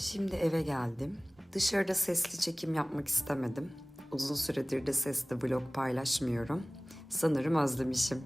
Şimdi eve geldim. Dışarıda sesli çekim yapmak istemedim. Uzun süredir de sesli vlog paylaşmıyorum. Sanırım özlemişim.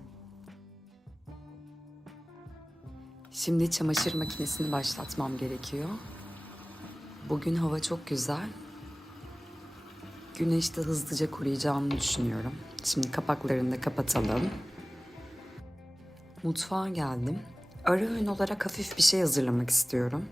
Şimdi çamaşır makinesini başlatmam gerekiyor. Bugün hava çok güzel. Güneşte hızlıca kuruyacağını düşünüyorum. Şimdi kapaklarını da kapatalım. Mutfağa geldim. Ara öğün olarak hafif bir şey hazırlamak istiyorum.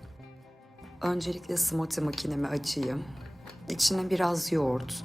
Öncelikle smoothie makinemi açayım. İçine biraz yoğurt,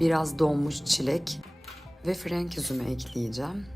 biraz donmuş çilek ve frenk üzümü ekleyeceğim.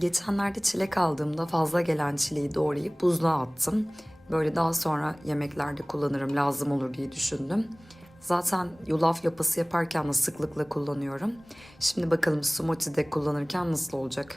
Geçenlerde çilek aldığımda fazla gelen çileği doğrayıp buzluğa attım. Böyle daha sonra yemeklerde kullanırım, lazım olur diye düşündüm. Zaten yulaf yapısı yaparken de sıklıkla kullanıyorum. Şimdi bakalım smoothie'de kullanırken nasıl olacak?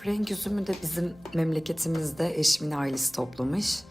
Frenk üzümü de bizim memleketimizde eşimin ailesi toplamış.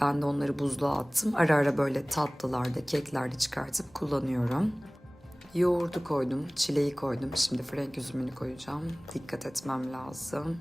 Ben de onları buzluğa attım. Ara ara böyle tatlılarda, keklerde çıkartıp kullanıyorum. Yoğurdu koydum, çileği koydum. Şimdi frenk üzümünü koyacağım. Dikkat etmem lazım.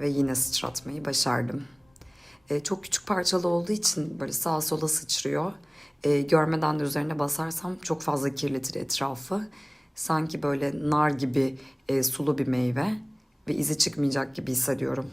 Ve yine sıçratmayı başardım. Ee, çok küçük parçalı olduğu için böyle sağa sola sıçrıyor. Ee, görmeden de üzerine basarsam çok fazla kirletir etrafı. Sanki böyle nar gibi e, sulu bir meyve ve izi çıkmayacak gibi hissediyorum.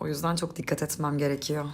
O yüzden çok dikkat etmem gerekiyor.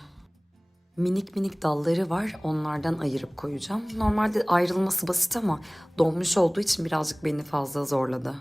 Minik minik dalları var. Onlardan ayırıp koyacağım. Normalde ayrılması basit ama donmuş olduğu için birazcık beni fazla zorladı.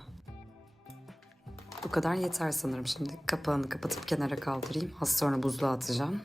Bu kadar yeter sanırım şimdi. Kapağını kapatıp kenara kaldırayım. Az sonra buzluğa atacağım.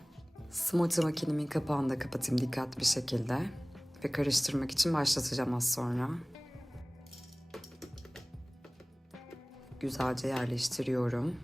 Smoothie makinemin kapağını da kapatayım dikkatli bir şekilde. Ve karıştırmak için başlatacağım az sonra. Güzelce yerleştiriyorum.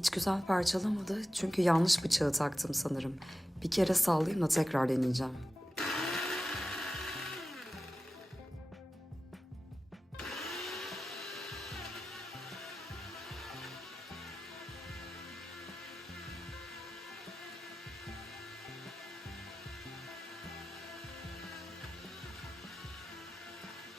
Hiç güzel parçalamadı çünkü yanlış bıçağı taktım sanırım. Bir kere sallayayım da tekrar deneyeceğim.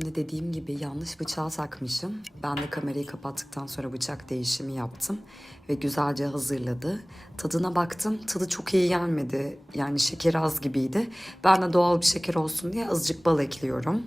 Dediğim gibi yanlış bıçağı takmışım. Ben de kamerayı kapattıktan sonra bıçak değişimi yaptım ve güzelce hazırladı. Tadına baktım. Tadı çok iyi gelmedi. Yani şeker az gibiydi. Ben de doğal bir şeker olsun diye azıcık bal ekliyorum.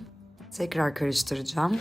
Tekrar karıştıracağım.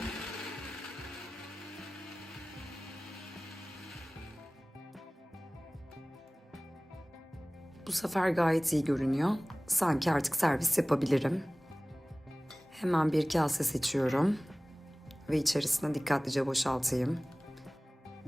Bu sefer gayet iyi görünüyor. Sanki artık servis yapabilirim. Hemen bir kase seçiyorum ve içerisine dikkatlice boşaltayım.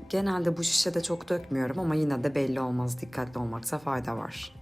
Genelde bu şişede çok dökmüyorum ama yine de belli olmaz. Dikkatli olmakta fayda var.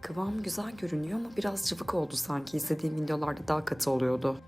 Kıvam güzel görünüyor ama biraz cıvık oldu sanki. İzlediğim videolarda daha katı oluyordu.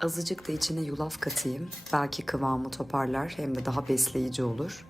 Azıcık da içine yulaf katayım. Belki kıvamı toparlar hem de daha besleyici olur.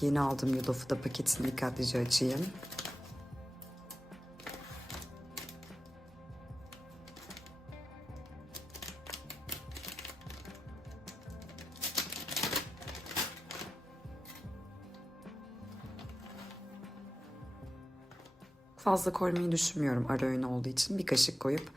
Yeni aldığım yulafı da paketini dikkatlice açayım. Fazla koymayı düşünmüyorum ara öğün olduğu için. Bir kaşık koyup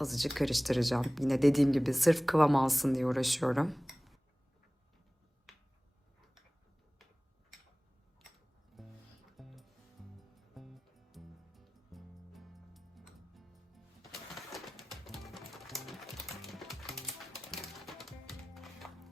azıcık karıştıracağım. Yine dediğim gibi sırf kıvam alsın diye uğraşıyorum.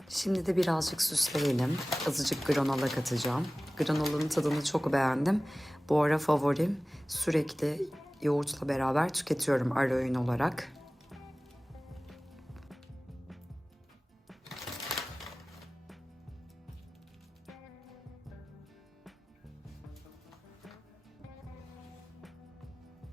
Şimdi de birazcık süsleyelim. Azıcık granola katacağım. Granolanın tadını çok beğendim. Bu ara favorim. Sürekli yoğurtla beraber tüketiyorum ara öğün olarak.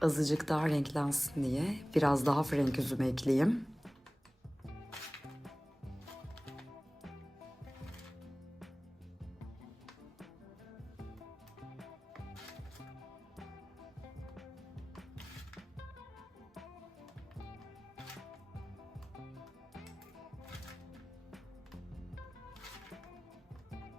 Azıcık daha renklensin diye biraz daha frenk üzümü ekleyeyim.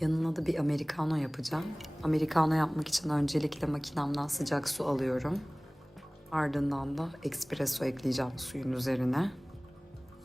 Yanına da bir americano yapacağım. Americano yapmak için öncelikle makinemden sıcak su alıyorum. Ardından da espresso ekleyeceğim suyun üzerine.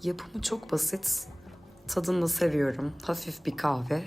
Yapımı çok basit. Tadını da seviyorum. Hafif bir kahve.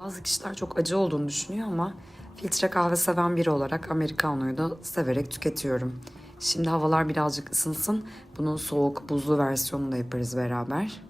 Bazı kişiler çok acı olduğunu düşünüyor ama filtre kahve seven biri olarak americano'yu da severek tüketiyorum. Şimdi havalar birazcık ısınsın. Bunun soğuk, buzlu versiyonunu da yaparız beraber.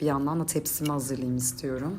Bir yandan da tepsimi hazırlayayım istiyorum.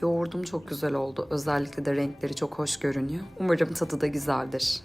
Yoğurdum çok güzel oldu. Özellikle de renkleri çok hoş görünüyor. Umarım tadı da güzeldir.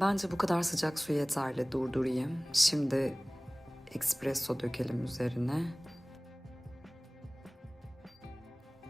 Bence bu kadar sıcak su yeterli. Durdurayım. Şimdi espresso dökelim üzerine.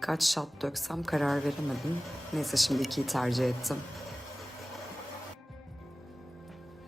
Kaç shot döksem karar veremedim. Neyse şimdi ikiyi tercih ettim.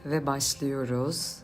Ve başlıyoruz.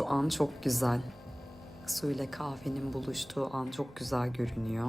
Şu an çok güzel. Su ile kahvenin buluştuğu an çok güzel görünüyor.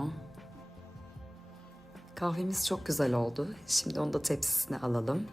Kahvemiz çok güzel oldu. Şimdi onu da tepsisine alalım.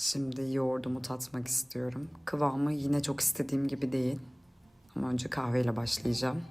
Şimdi yoğurdumu tatmak istiyorum. Kıvamı yine çok istediğim gibi değil. Ama önce kahveyle başlayacağım.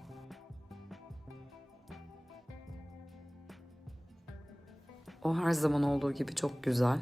O her zaman olduğu gibi çok güzel.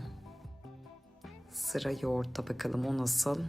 Sıra yoğurtta bakalım o nasıl?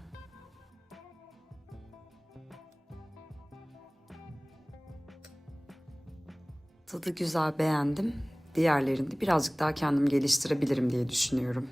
Tadı güzel beğendim. Diğerlerini birazcık daha kendim geliştirebilirim diye düşünüyorum.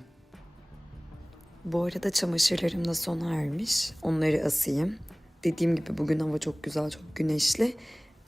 Bu arada çamaşırlarım da sona ermiş. Onları asayım. Dediğim gibi bugün hava çok güzel, çok güneşli.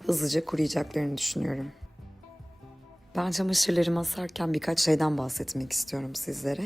Hızlıca kuruyacaklarını düşünüyorum. Ben çamaşırlarımı asarken birkaç şeyden bahsetmek istiyorum sizlere.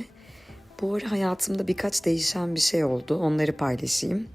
Bu ara hayatımda birkaç değişen bir şey oldu. Onları paylaşayım.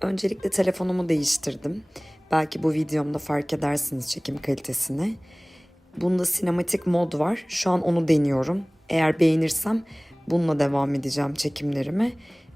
Öncelikle telefonumu değiştirdim. Belki bu videomda fark edersiniz çekim kalitesini. Bunda sinematik mod var. Şu an onu deniyorum. Eğer beğenirsem bununla devam edeceğim çekimlerime.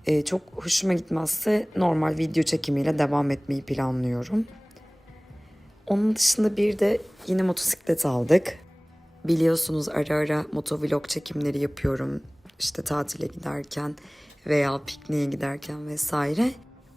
Ee, çok hoşuma gitmezse normal video çekimiyle devam etmeyi planlıyorum. Onun dışında bir de yine motosiklet aldık. Biliyorsunuz ara ara motovlog çekimleri yapıyorum. İşte tatile giderken veya pikniğe giderken vesaire.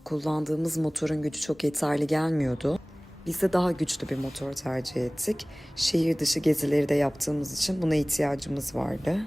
Kullandığımız motorun gücü çok yeterli gelmiyordu. Biz de daha güçlü bir motor tercih ettik. Şehir dışı gezileri de yaptığımız için buna ihtiyacımız vardı.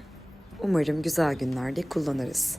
Umarım güzel günlerde kullanırız.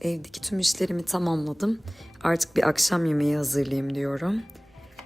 Evdeki tüm işlerimi tamamladım. Artık bir akşam yemeği hazırlayayım diyorum.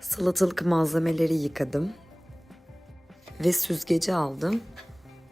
Salatalık malzemeleri yıkadım. Ve süzgeci aldım.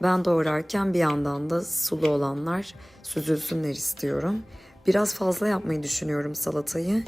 Ben doğrarken bir yandan da sulu olanlar süzülsünler istiyorum. Biraz fazla yapmayı düşünüyorum salatayı.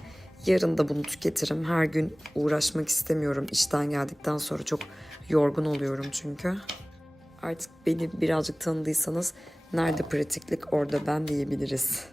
Yarın da bunu tüketirim. Her gün uğraşmak istemiyorum. İşten geldikten sonra çok yorgun oluyorum çünkü. Artık beni birazcık tanıdıysanız nerede pratiklik orada ben diyebiliriz.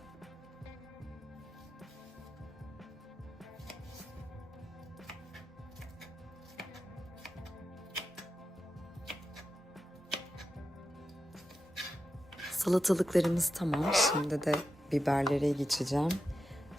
Salatalıklarımız tamam. Şimdi de biberlere geçeceğim.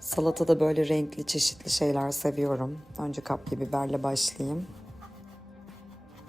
Salatada böyle renkli çeşitli şeyler seviyorum. Önce kapya biberle başlayayım.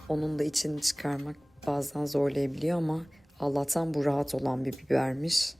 Onun da içini çıkarmak bazen zorlayabiliyor ama Allah'tan bu rahat olan bir bibermiş.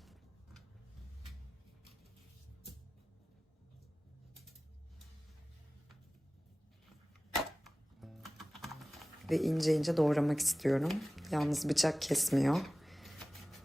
Ve ince ince doğramak istiyorum. Yalnız bıçak kesmiyor.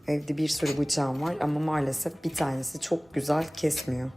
Evde bir sürü bıçağım var ama maalesef bir tanesi çok güzel kesmiyor.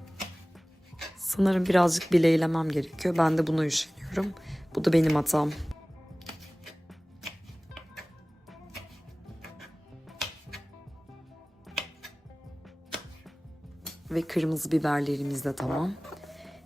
Sanırım birazcık bileylemem gerekiyor. Ben de buna üşeniyorum. Bu da benim hatam. Ve kırmızı biberlerimiz de tamam.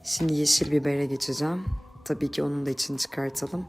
Şimdi yeşil bibere geçeceğim. Tabii ki onun da içini çıkartalım.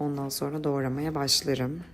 Ondan sonra doğramaya başlarım.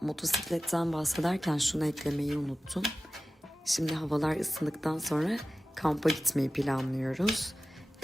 Motosikletten bahsederken şunu eklemeyi unuttum. Şimdi havalar ısındıktan sonra kampa gitmeyi planlıyoruz.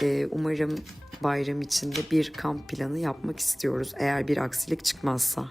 Ee, umarım bayram içinde bir kamp planı yapmak istiyoruz eğer bir aksilik çıkmazsa.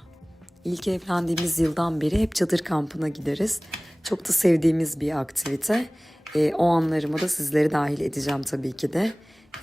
İlk evlendiğimiz yıldan beri hep çadır kampına gideriz. Çok da sevdiğimiz bir aktivite. Ee, o anlarıma da sizleri dahil edeceğim tabii ki de.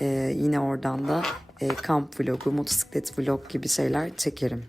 Ee, yine oradan da e, kamp vlogu, motosiklet vlog gibi şeyler çekerim.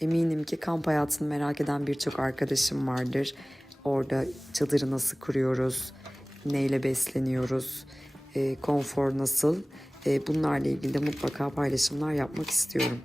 Eminim ki kamp hayatını merak eden birçok arkadaşım vardır. Orada çadırı nasıl kuruyoruz, neyle besleniyoruz, e, konfor nasıl. E, bunlarla ilgili de mutlaka paylaşımlar yapmak istiyorum.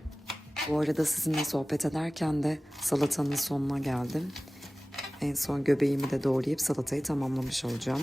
Bu arada sizinle sohbet ederken de salatanın sonuna geldim. En son göbeğimi de doğrayıp salatayı tamamlamış olacağım.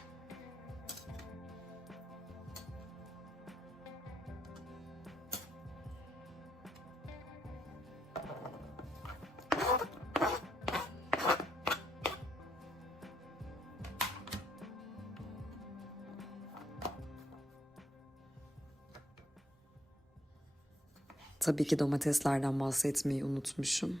Tabii ki domateslerden bahsetmeyi unutmuşum.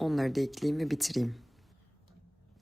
Onları da ekleyeyim ve bitireyim.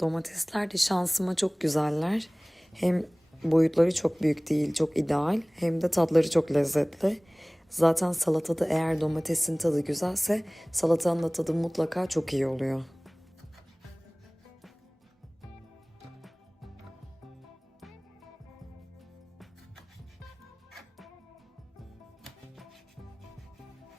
Domatesler de şansıma çok güzeller. Hem boyutları çok büyük değil, çok ideal. Hem de tatları çok lezzetli. Zaten salatada eğer domatesin tadı güzelse salatanın da tadı mutlaka çok iyi oluyor.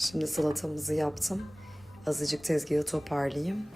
Şimdi salatamızı yaptım. Azıcık tezgahı toparlayayım.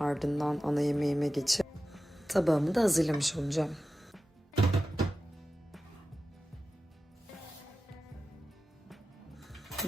Ardından ana yemeğime geçip tabağımı da hazırlamış olacağım.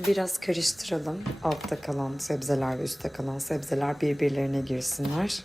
Biraz karıştıralım. Altta kalan sebzeler ve üstte kalan sebzeler birbirlerine girsinler.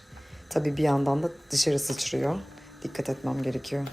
Tabii bir yandan da dışarı sıçrıyor. Dikkat etmem gerekiyor.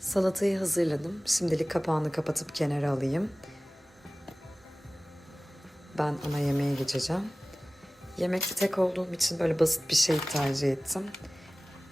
Salatayı hazırladım. Şimdilik kapağını kapatıp kenara alayım. Ben ana yemeğe geçeceğim. Yemekte tek olduğum için böyle basit bir şey tercih ettim.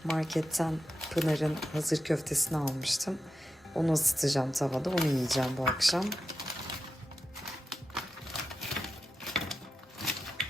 Marketten Pınar'ın hazır köftesini almıştım. Onu ısıtacağım tavada. Onu yiyeceğim bu akşam.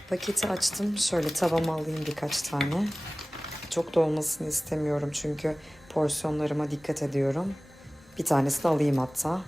Paketi açtım. Şöyle tavama alayım birkaç tane. Çok da olmasını istemiyorum çünkü porsiyonlarıma dikkat ediyorum. Bir tanesini alayım hatta.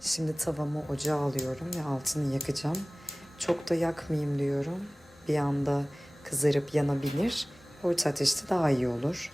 Şimdi tavamı ocağa alıyorum ve altını yakacağım. Çok da yakmayayım diyorum. Bir anda kızarıp yanabilir. Orta ateşte daha iyi olur.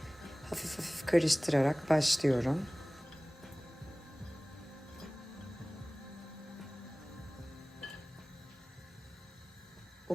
Hafif hafif karıştırarak başlıyorum.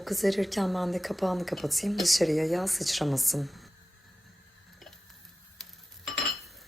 Kızarırken ben de kapağını kapatayım dışarıya yağ sıçramasın.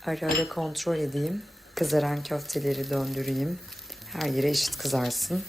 Ara ara kontrol edeyim. Kızaran köfteleri döndüreyim. Her yere eşit kızarsın.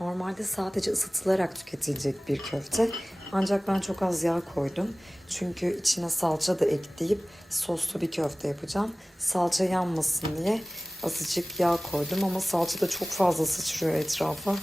Normalde sadece ısıtılarak tüketilecek bir köfte. Ancak ben çok az yağ koydum. Çünkü içine salça da ekleyip soslu bir köfte yapacağım. Salça yanmasın diye Azıcık yağ koydum ama salça da çok fazla sıçrıyor etrafa.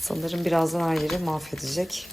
Sanırım birazdan her yeri mahvedecek.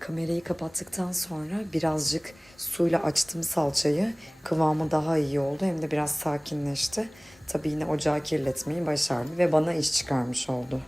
Kamerayı kapattıktan sonra birazcık suyla açtım salçayı. Kıvamı daha iyi oldu hem de biraz sakinleşti. Tabii yine ocağı kirletmeyi başardı ve bana iş çıkarmış oldu.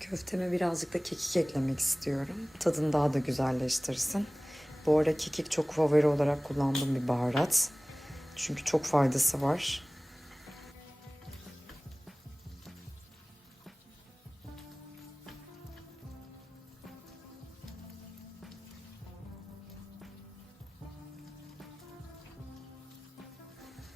Köfteme birazcık da kekik eklemek istiyorum. Tadını daha da güzelleştirsin. Bu arada kekik çok favori olarak kullandığım bir baharat. Çünkü çok faydası var.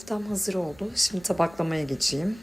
Köftem hazır oldu. Şimdi tabaklamaya geçeyim.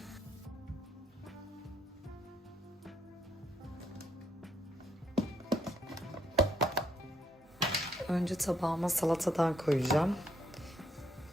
Önce tabağıma salatadan koyacağım.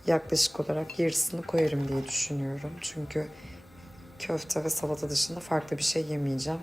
Yaklaşık olarak yarısını koyarım diye düşünüyorum. Çünkü köfte ve salata dışında farklı bir şey yemeyeceğim.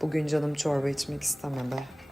Bugün canım çorba içmek istemedi.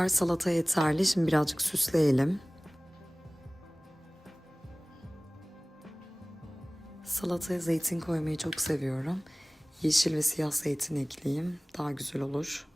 Kadar salata yeterli. Şimdi birazcık süsleyelim. Salataya zeytin koymayı çok seviyorum. Yeşil ve siyah zeytin ekleyeyim. Daha güzel olur.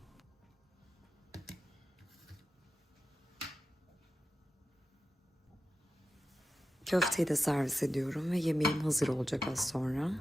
Köfteyi de servis ediyorum ve yemeğim hazır olacak az sonra.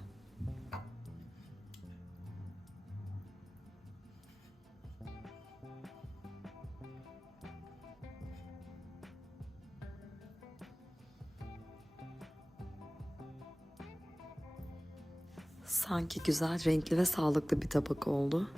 Sanki güzel, renkli ve sağlıklı bir tabak oldu.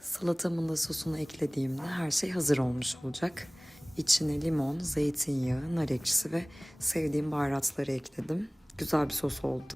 Salatamın da sosunu eklediğimde her şey hazır olmuş olacak. İçine limon, zeytinyağı, nar ekşisi ve sevdiğim baharatları ekledim. Güzel bir sos oldu.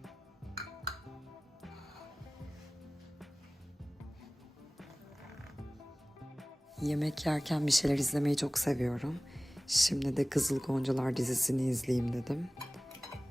Yemek yerken bir şeyler izlemeyi çok seviyorum. Şimdi de Kızıl Goncalar dizisini izleyeyim dedim.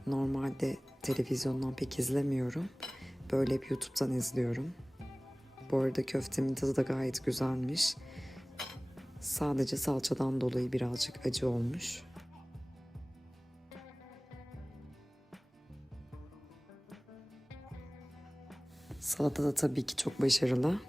Normalde televizyondan pek izlemiyorum. Böyle bir YouTube'dan izliyorum. Bu arada köftemin tadı da gayet güzelmiş. Sadece salçadan dolayı birazcık acı olmuş. Salata da tabii ki çok başarılı.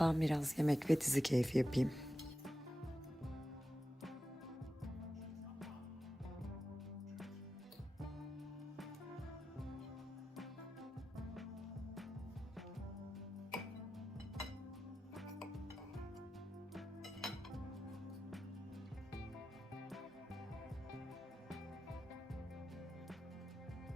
Ben biraz yemek ve dizi keyfi yapayım.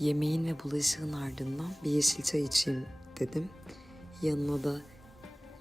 Yemeğin ve bulaşığın ardından bir yeşil çay içeyim dedim. Yanına da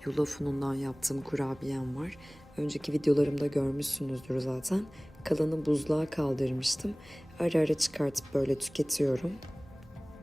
yulaf unundan yaptığım kurabiyem var. Önceki videolarımda görmüşsünüzdür zaten. Kalanı buzluğa kaldırmıştım. Ara ara çıkartıp böyle tüketiyorum.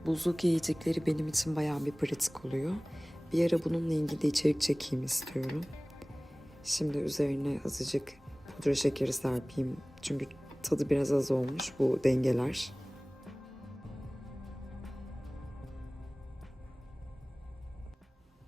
Buzluk yiyecekleri benim için bayağı bir pratik oluyor. Bir ara bununla ilgili içerik çekeyim istiyorum. Şimdi üzerine azıcık pudra şekeri serpeyim. Çünkü tadı biraz az olmuş bu dengeler.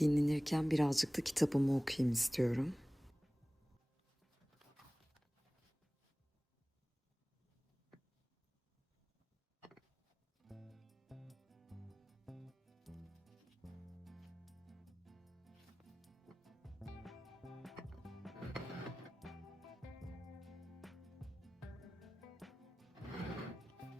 Dinlenirken birazcık da kitabımı okuyayım istiyorum.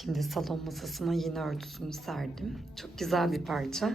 Şimdi salon masasına yeni örtüsünü serdim. Çok güzel bir parça.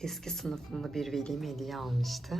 Eski sınıfımda bir velim hediye almıştı.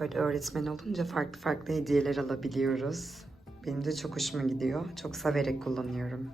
Böyle öğretmen olunca farklı farklı hediyeler alabiliyoruz. Benim de çok hoşuma gidiyor. Çok severek kullanıyorum.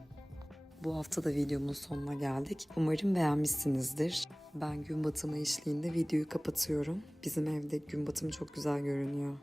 Bu hafta da videomun sonuna geldik. Umarım beğenmişsinizdir. Ben gün batımı eşliğinde videoyu kapatıyorum. Bizim evde gün batımı çok güzel görünüyor.